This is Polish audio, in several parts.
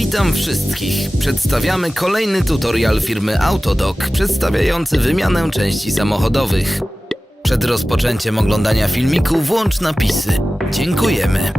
Witam wszystkich. Przedstawiamy kolejny tutorial firmy Autodoc przedstawiający wymianę części samochodowych. Przed rozpoczęciem oglądania filmiku włącz napisy. Dziękujemy.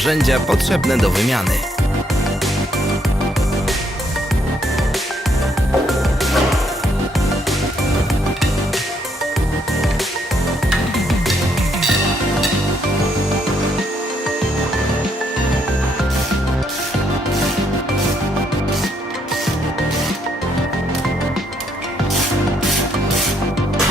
Narzędzia potrzebne do wymiany.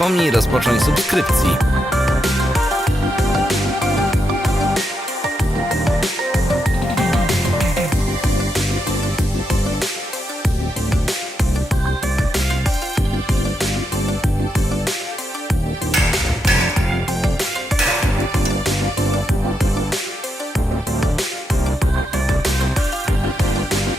Zapomnij rozpocząć subskrypcji.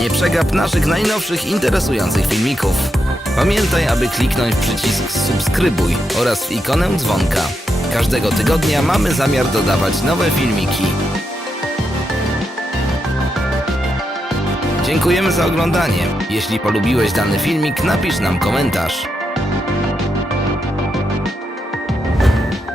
Nie przegap naszych najnowszych interesujących filmików. Pamiętaj, aby kliknąć przycisk subskrybuj oraz ikonę dzwonka. Każdego tygodnia mamy zamiar dodawać nowe filmiki. Dziękujemy za oglądanie. Jeśli polubiłeś dany filmik, napisz nam komentarz.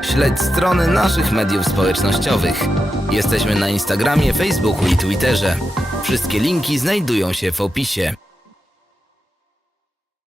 Śledź strony naszych mediów społecznościowych. Jesteśmy na Instagramie, Facebooku i Twitterze. Wszystkie linki znajdują się w opisie.